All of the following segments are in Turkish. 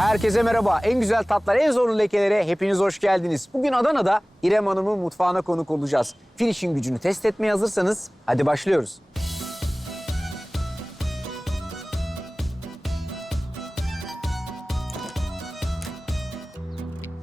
Herkese merhaba. En güzel tatlar, en zorlu lekelere hepiniz hoş geldiniz. Bugün Adana'da İrem Hanım'ın mutfağına konuk olacağız. Finish'in gücünü test etmeye hazırsanız hadi başlıyoruz.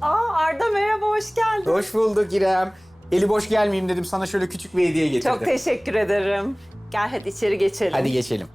Aa Arda merhaba, hoş geldin. Hoş bulduk İrem. Eli boş gelmeyeyim dedim. Sana şöyle küçük bir hediye getirdim. Çok teşekkür ederim. Gel hadi içeri geçelim. Hadi geçelim.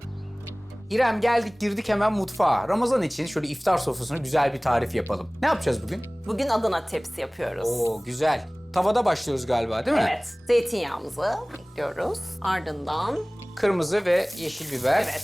İrem geldik girdik hemen mutfağa. Ramazan için şöyle iftar sofrasına güzel bir tarif yapalım. Ne yapacağız bugün? Bugün Adana tepsi yapıyoruz. Oo güzel. Tavada başlıyoruz galiba değil mi? Evet, zeytinyağımızı ekliyoruz. Ardından, Kırmızı ve yeşil biber. evet,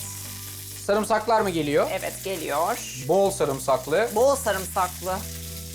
Sarımsaklar mı geliyor? evet geliyor. Bol sarımsaklı. Bol sarımsaklı.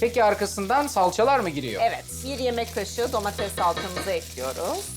Peki arkasından salçalar mı giriyor? Evet, bir yemek kaşığı domates salçamızı ekliyoruz.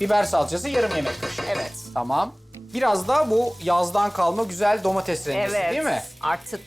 Biber salçası yarım yemek kaşığı. Evet. Tamam. Biraz da bu yazdan kalma güzel domates rendesi Evet. değil mi? Artık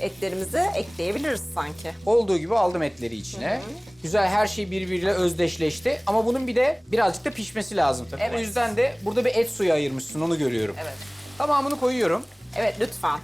etlerimizi ekleyebiliriz sanki. Olduğu gibi aldım etleri içine. Güzel her şey birbiriyle özdeşleşti. Ama bunun bir de birazcık da pişmesi lazım tabii. O Evet. yüzden de burada bir et suyu ayırmışsın onu görüyorum. Evet. Tamamını koyuyorum. Evet, lütfen.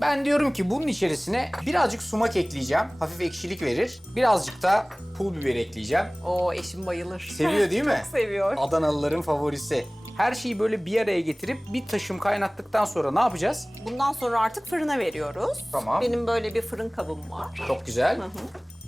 Ben diyorum ki bunun içerisine birazcık sumak ekleyeceğim. Hafif ekşilik verir. Birazcık da pul biber ekleyeceğim. O eşim bayılır. Seviyor değil mi? Seviyor. Adanalıların favorisi. Her şeyi böyle bir araya getirip bir taşım kaynattıktan sonra ne yapacağız? Bundan sonra artık fırına veriyoruz. Tamam. Benim böyle bir fırın kabım var. Çok güzel.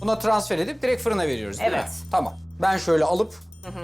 Buna transfer edip direkt fırına veriyoruz değil mi? Evet. Tamam. Ben şöyle alıp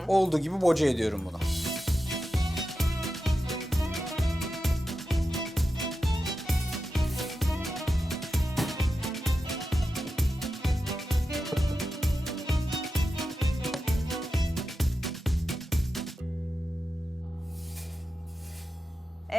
olduğu gibi boca ediyorum bunu.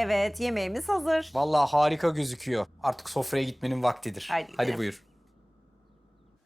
Evet, yemeğimiz hazır. Vallahi harika gözüküyor. Artık sofraya gitmenin vaktidir. Haydi Hadi gidelim. buyur.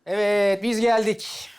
Evet biz geldik.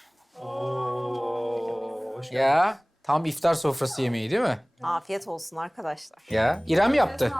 Ya tam iftar sofrası yemeği değil mi? Afiyet olsun arkadaşlar. Ya İrem yaptı.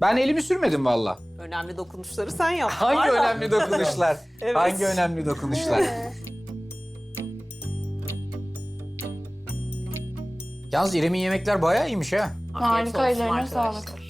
Ben elimi sürmedim valla. Önemli dokunuşları sen yaptın. Hangi Arda. önemli dokunuşlar? Evet. Hangi önemli dokunuşlar? Yalnız İrem'in yemekler bayağı iyiymiş ha. Afiyet Harika, ellerine arkadaşlar.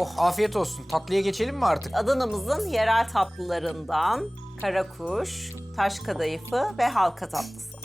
Oh afiyet olsun. Tatlıya geçelim mi artık? Adana'mızın yerel tatlılarından karakuş, taş kadayıfı ve halka tatlısı.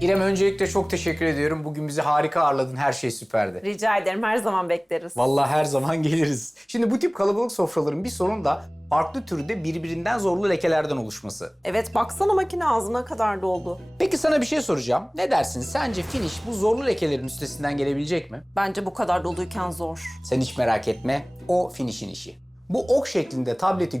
İrem öncelikle çok teşekkür ediyorum. Bugün bizi harika ağırladın. Her şey süperdi. Rica ederim her zaman bekleriz. Vallahi her zaman geliriz. Şimdi bu tip kalabalık sofraların bir sorunu da farklı türde birbirinden zorlu lekelerden oluşması. Evet baksana makine ağzına kadar doldu. Peki sana bir şey soracağım. Ne dersin? Sence finish bu zorlu lekelerin üstesinden gelebilecek mi? Bence bu kadar doluyken zor. Sen hiç merak etme. O finish'in işi. Bu ok şeklinde tableti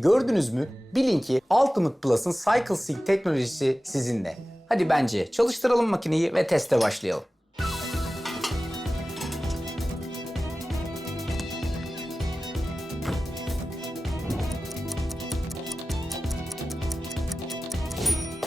gördünüz mü? Bilin ki Ultimate Plus'ın Cycle Sync teknolojisi sizinle. Hadi bence çalıştıralım makineyi ve teste başlayalım.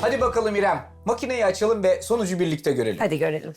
Hadi bakalım İrem. Makineyi açalım ve sonucu birlikte görelim. Hadi görelim.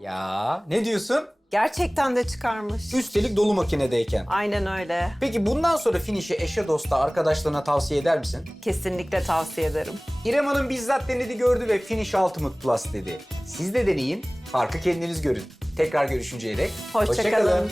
Ya ne diyorsun? Gerçekten de çıkarmış. Üstelik dolu makinedeyken. Aynen öyle. Peki bundan sonra finişi eşe dosta arkadaşlarına tavsiye eder misin? Kesinlikle tavsiye ederim. İrem Hanım bizzat denedi gördü ve Finish Ultimate Plus dedi. Siz de deneyin, farkı kendiniz görün. Tekrar görüşünceye dek Hoşça kalın.